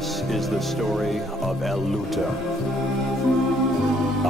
This is the story of El Lute, a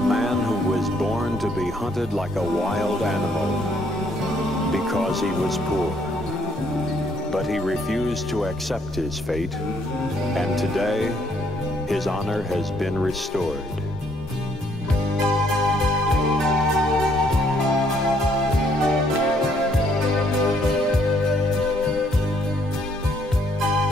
man who was born to be hunted like a wild animal because he was poor. But he refused to accept his fate, and today his honor has been restored.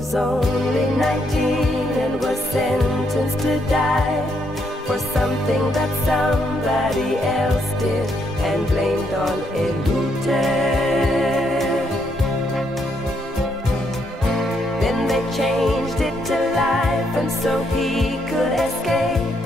Was only 19 and was sentenced to die for something that somebody else did and blamed on El Lute. Then they changed it to life and so he could escape.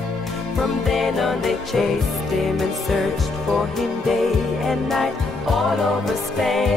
From then on they chased him and searched for him day and night all over Spain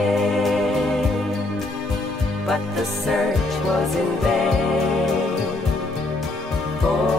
but the search was in vain. For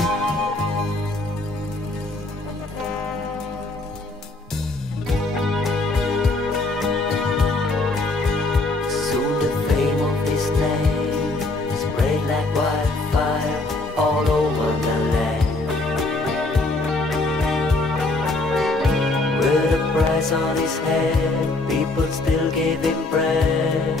his head, people still gave him bread,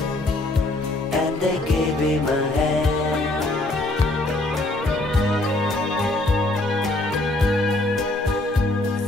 and they gave him a hand.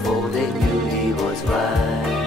For they knew he was right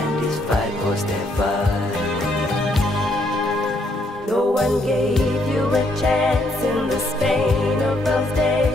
and his fight was their fight. No one gave you a chance in the Spain of those days.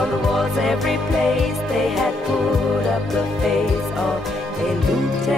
On the walls, every place, they had put up the face of El Lute.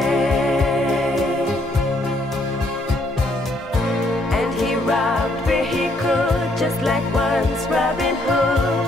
And he robbed where he could, just like once Robin Hood.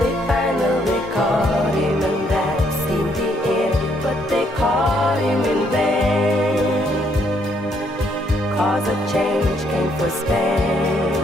They finally caught him, and that seemed the end. But they caught him in vain. Cause a change came for Spain.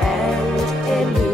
And El Lute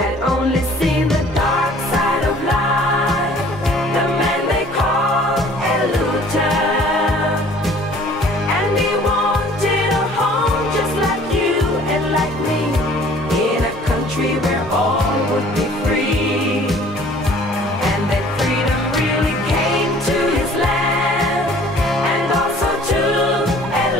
had only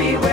We.